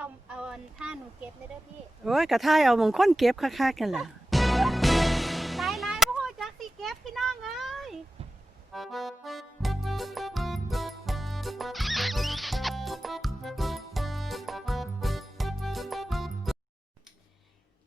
เอาเอาท่าหนูเก็บเลยเด้อพี่โอ้ยกระท่ายเอามงค้นเก็บคักๆกันแหละลายลายโอ้โหจักสิเก็บพี่น้องเอ้ย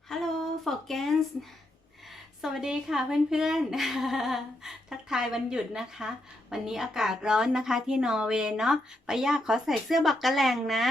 ฮัลโหลโฟกัส สวัสดีค่ะเพื่อนๆ ทักทายวันหยุดนะคะ วันนี้อากาศร้อนนะคะที่นอร์เวย์เนาะปายาขอใส่เสื้อบักกะแลงนะ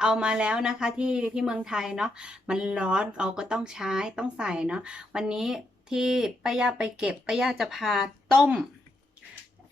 เอามาแล้วนะคะที่ที่เมืองไทยเนาะมันร้อนเราก็ต้องใช้ต้องใส่เนาะวันนี้ที่ป้ายาไปเก็บป้ายาจะพาต้ม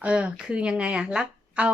เออคือยังไงอะลักเอา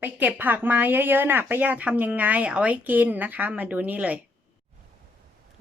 ไปเก็บผักมาเยอะๆน่ะป้ายาทำยังไง เอาไว้กินนะคะ มาดูนี่เลย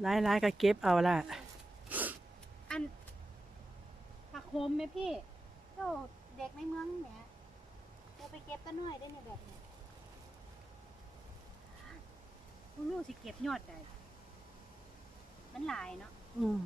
หลายๆก็เก็บเอาละ อันผัก โฮมไหมพี่โตเด็กในเมืองเนี่ยเราไปเก็บกันหน่อยได้เนี่ยแบบนี้คุณลูกสิเก็บยอดได้มันหลายเนาะอืม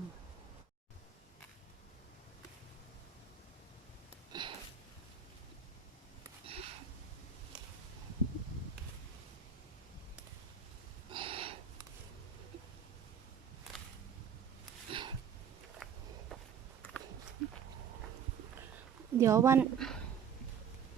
เดี๋ยววัน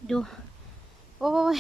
ดู โอ้ย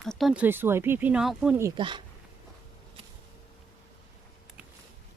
เอาต้นสวยๆ พี่พี่น้องพุ่นอีกอะ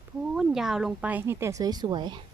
พุ่นยาวลงไปมีแต่สวยๆ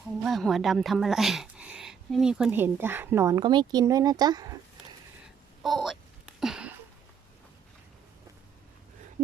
คงว่าหัวดำทำอะไร ไม่มีคนเห็นจ้ะหนอนก็ไม่กินด้วยนะจ๊ะ โอ้ย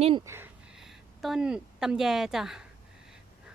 นี่ต้นตำแยจ้ะ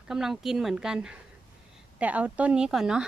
กำลังกินเหมือนกัน แต่เอาต้นนี้ก่อนเนาะ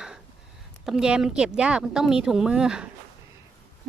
ตำแยมันเก็บยากมันต้องมีถุงมืออ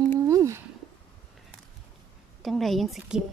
จังใดยังสกิน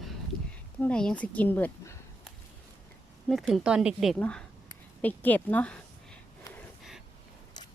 จังใดยังสกินเบิด นึกถึงตอนเด็กๆเนาะไปเก็บเนาะ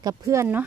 กับเพื่อนเนาะ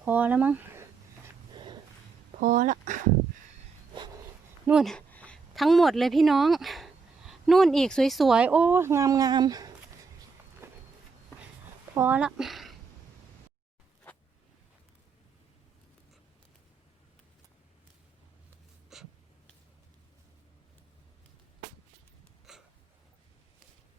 พอแล้วมั้งพอละนู่น ทั้งหมดเลยพี่น้อง นู่นอีกสวยๆ โอ้ งามงามพอละ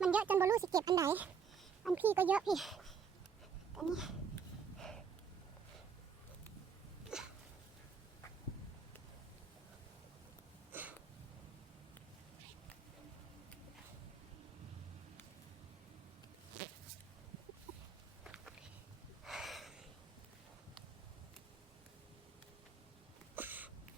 มันเยอะจนบอรู้สิเก็บอันไหน อันพี่ก็เยอะพี่อันนี้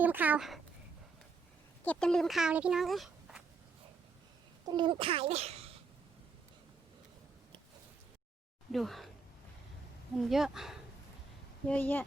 ลืมข่าว เก็บจนลืมข่าวเลยพี่น้องเอ้ยจนลืมถ่ายเลย ดู มันเยอะ เยอะแยะ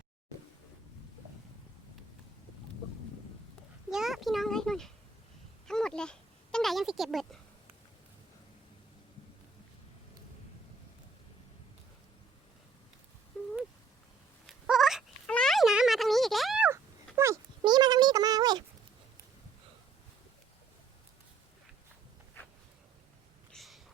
เยอะพี่น้องเอ้ยนู่นทั้งหมดเลยจังใดยังสิเก็บเบิดอืมโอ้อะไรน้ำมาทางนี้อีกแล้วเว้ยหนีมาทางนี้ก็มาเว้ย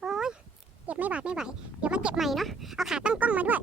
โอ้ยเก็บไม่บาดไม่ไหว เดี๋ยวมันเก็บใหม่เนาะ เอาขาตั้งกล้อง มาด้วย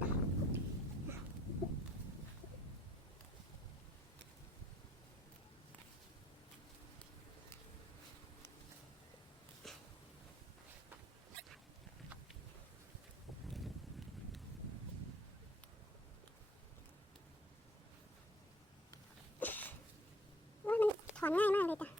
โอ้ยมันถอนง่ายมากเลยจ้ะ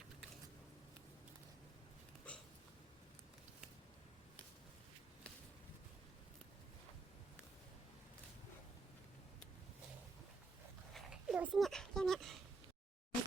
สิเนี่ยแค่เนี้ย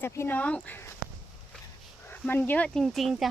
จ้ะพี่น้อง มันเยอะจริง ๆจ้ะ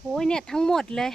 โอ้ยเนี่ยทั้งหมดเลย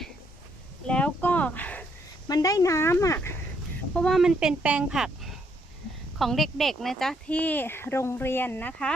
แล้วก็มันได้น้ำอะ เพราะว่ามันเป็นแปลงผักของเด็กๆนะจ๊ะที่โรงเรียนนะคะ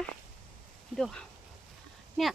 ดู เนี่ย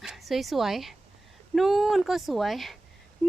สวยๆ นู่นก็สวย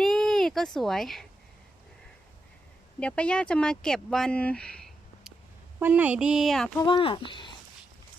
นี่ก็สวย เดี๋ยวป้าย่าจะมาเก็บวัน วันไหนดีอะ เพราะว่า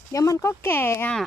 เดี๋ยวมันก็แก่อะ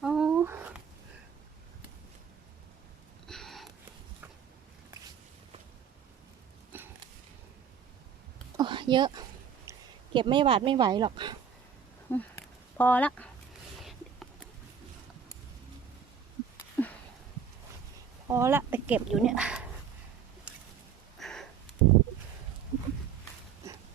โอ้เยอะ เก็บไม่หวาดไม่ไหวหรอก พอละพอละไปเก็บอยู่เนี่ย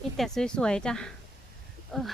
มีแต่สวยๆจ้ะเออ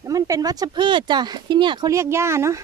แล้วมันเป็นวัชพืชจ้ะที่เนี่ยเขาเรียกหญ้าเนาะ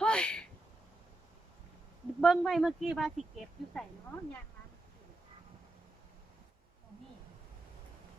เฮ้ยเบิ้งไว้เมื่อกี้ว่าสิเก็บอยู่ใส่เนาะยางนั้น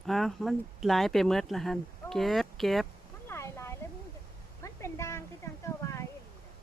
อ้าวมันหลายไปเมดละหันเก็บเก็บมันหลายหลายๆแล้วมันมันเป็นด่างคือจังเจ้าวายอีหลีน่ะ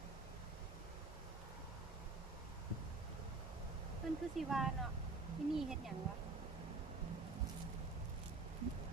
มันคือสิวาเนาะที่นี่เฮ็ดหยังวะ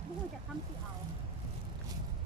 บ่รู้จะคำสิเอา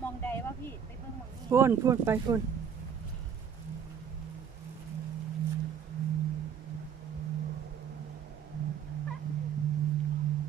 มองใดวะพี่ไปเบิ่งหมองนี้พ่นพ่นไปพ่น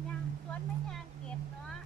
ยางสวนไม่ยางเก็บเนาะ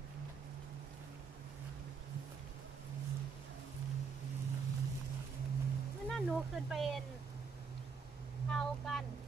เมื่อนั้นหนูขึ้นไปเอ็นเทากันพาเมีย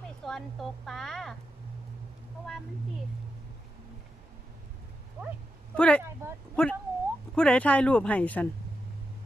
ไปสวนตกปลาเพราะว่ามันสิโอ๊ยผู้ใด ตกใจเบิดผู้มันหมูผู้ใดถ่ายรูปให้สัน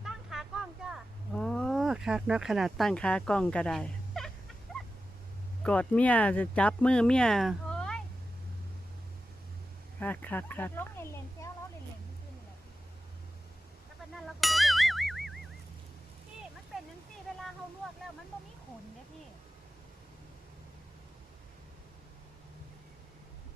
ตั้งขากล้องจ้าโอ้คักเนาะขนาดตั้งขากล้องก็ได้ กอดเมียจะจับมือเมีย โอ้ยคักคักคักลงเล่นเล่นๆแซวเราเล่นเล่นๆขึ้นเลยแล้วปานนั้นเราก็ไปเล่นพี่มันเป็นนังซี่เวลาเขาลวกแล้วมันบ่มีขนเด้พี่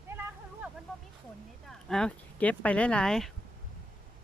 เวลาเขาลวกมันบ่มีขน เนี่ยจ้ะเอาเก็บไปหลาย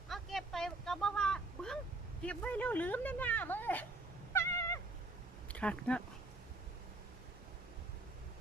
เอาเก็บไปก็บอกว่าเบิ้งเก็บไว้แล้วลืมแน่ๆมึงๆคักเนาะ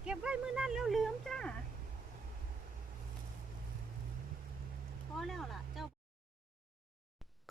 เก็บไว้มื้อนั้นแล้วลืมจ้าพอแล้วล่ะเจ้า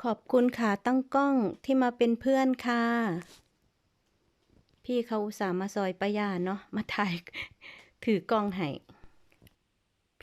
ขอบคุณขาตั้งกล้องที่มาเป็นเพื่อนค่ะ พี่เขาอุตส่าห์มาซอยป้ายาเนาะมาถ่ายถือกล้องให้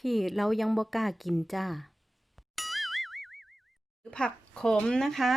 พี่เรายังบ่กล้ากินจ้าผักขมนะคะ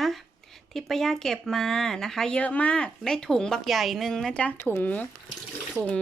ที่ป้ายาเก็บมานะคะ เยอะมากได้ถุงบักใหญ่หนึ่งนะจ๊ะถุงถุง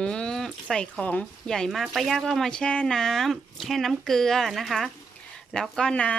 ใส่ของใหญ่มากป้ายาก็เอามาแช่น้ำแช่น้ำเกลือนะคะ แล้วก็น้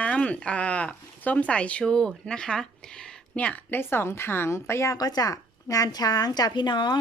ำส้มสายชูนะคะ เนี่ยได้สองถังป้ายาก็จะงานช้างจ้าพี่น้อง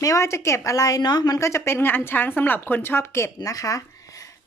ไม่ว่าจะเก็บอะไรเนาะมันก็จะเป็นงานช้างสำหรับคนชอบเก็บนะคะ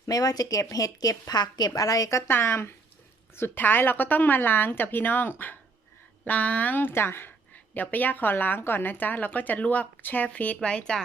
ไม่ว่าจะเก็บเห็ดเก็บผักเก็บอะไรก็ตาม สุดท้ายเราก็ต้องมาล้างจ้ะพี่น้อง ล้างจ้ะเดี๋ยวป้ายาขอล้างก่อนนะจ๊ะแล้วก็จะลวกแช่ฟรีซไว้จ้ะ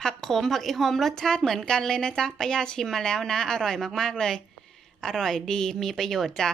ผักขมผักอีโฮมรสชาติเหมือนกันเลยนะจ๊ะป้ายาชิมมาแล้วนะ อร่อยมากๆเลย อร่อยดีมีประโยชน์จ้ะ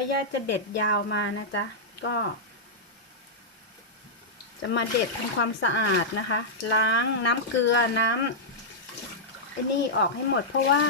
ป้าย่าจะเด็ดยาวมานะจ๊ะ ก็ จะมาเด็ดทำความสะอาดนะคะ ล้างน้ำเกลือน้ำไอ้นี่ออกให้หมดเพราะว่า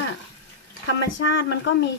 ธรรมชาติมันก็มี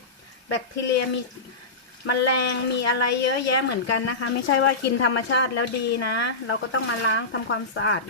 แบคทีเรียมีมแมลงมีอะไรเยอะแยะเหมือนกันนะคะ ไม่ใช่ว่ากินธรรมชาติแล้วดีนะ เราก็ต้องมาล้างทำความสะอาด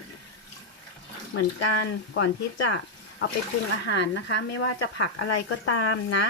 เหมือนกันก่อนที่จะเอาไปปรุงอาหารนะคะ ไม่ว่าจะผักอะไรก็ตามนะ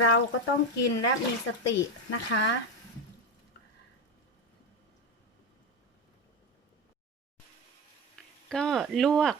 เราก็ต้องกินและมีสตินะคะ ก็ลวก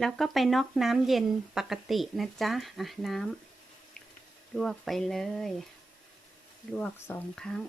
แล้วก็ไปนอกน้ำเย็นปกตินะจ๊ะ อะ น้ำลวกไปเลย ลวกสองครั้ง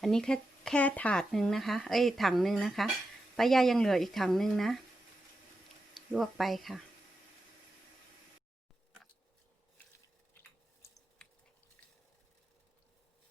อันนี้แค่แค่ถาดหนึ่งนะคะ เอ้ย ถังหนึ่งนะคะป้ายายังเหลืออีกถังหนึ่งนะ ลวกไปค่ะ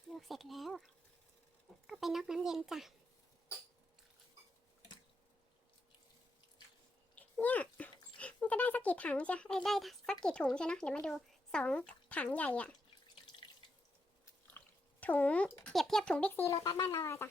ลวก เสร็จแล้ว ก็ไปน็อกน้ำเย็นจ้ะ เนี่ย มันจะได้สักกี่ถังใช่ไหมได้สักกี่ถุงใช่เนาะเดี๋ยวมาดูสองถังใหญ่อะถุงเปรียบเทียบถุงบิ๊กซีโลตัสบ้านเราอะจ้ะ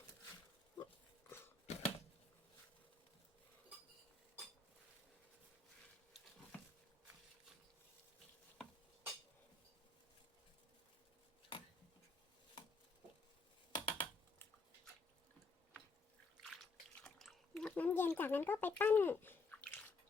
น้ำเย็นจากนั้นก็ไปปั้น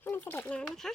ให้มันเสด็จน้ำนะคะ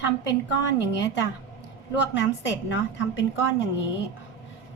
ทำเป็นก้อนอย่างเงี้ยจ้ะ ลวกน้ำเสร็จเนาะทำเป็นก้อนอย่างนี้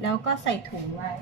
แล้วก็ใส่ถุงไว้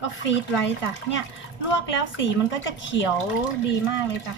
ก็ฟรีดไว้จ้ะเนี่ยลวกแล้วสีมันก็จะเขียวดีมากเลยจ้ะ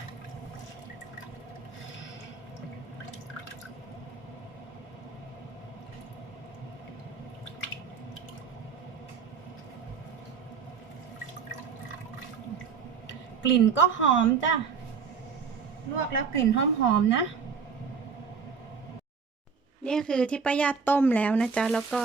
กลิ่นก็หอมจ้ะ ลวกแล้วกลิ่นหอมหอมๆนะ นี่คือที่ป้ายาต้มแล้วนะจ๊ะ แล้วก็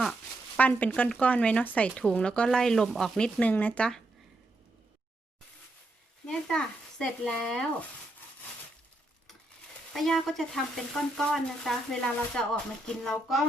ปั้นเป็นก้อนๆไว้เนาะใส่ถุงแล้วก็ไล่ลมออกนิดนึงนะจ๊ะเนี่ยจ้ะเสร็จแล้วป้ายาก็จะทำเป็นก้อนๆนะจ๊ะเวลาเราจะออกมากินเราก็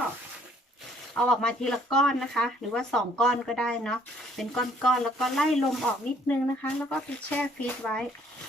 เอาออกมาทีละก้อนนะคะ หรือว่าสองก้อนก็ได้เนาะเป็นก้อนๆแล้วก็ไล่ลมออกนิดนึงนะคะ แล้วก็ไปแช่ฟรีซไว้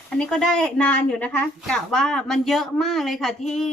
อันนี้ก็ได้นานอยู่นะคะกะว่ามันเยอะมากเลยค่ะที่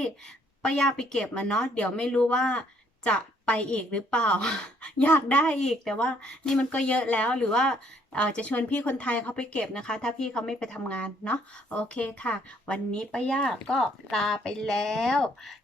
ป้ายาไปเก็บมาเนาะเดี๋ยวไม่รู้ว่าจะ ไปอีกหรือเปล่า อยากได้อีก แต่ว่านี่มันก็เยอะแล้วหรือว่าจะชวนพี่คนไทยเขาไปเก็บนะคะ ถ้าพี่เขาไม่ไปทำงานเนาะโอเคค่ะ วันนี้ป้ายาก็ลาไปแล้ว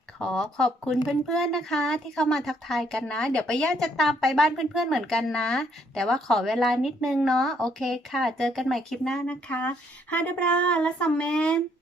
ขอขอบคุณเพื่อนๆนะคะ ที่เข้ามาทักทายกันนะ เดี๋ยวป้ายาจะตามไปบ้านเพื่อนๆเหมือนกันนะ แต่ว่าขอเวลานิดนึงเนาะโอเคค่ะ เจอกันใหม่คลิปหน้านะคะฮาเดบราและซัมแมน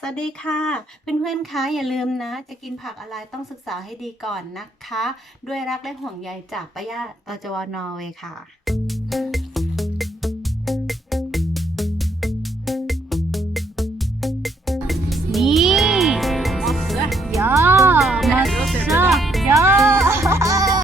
สวัสดีค่ะ เพื่อนๆคะอย่าลืมนะ จะกินผักอะไรต้องศึกษาให้ดีก่อนนะคะ ด้วยรักและห่วงใยจากป้ายาตจวนอเวย์ค่ะ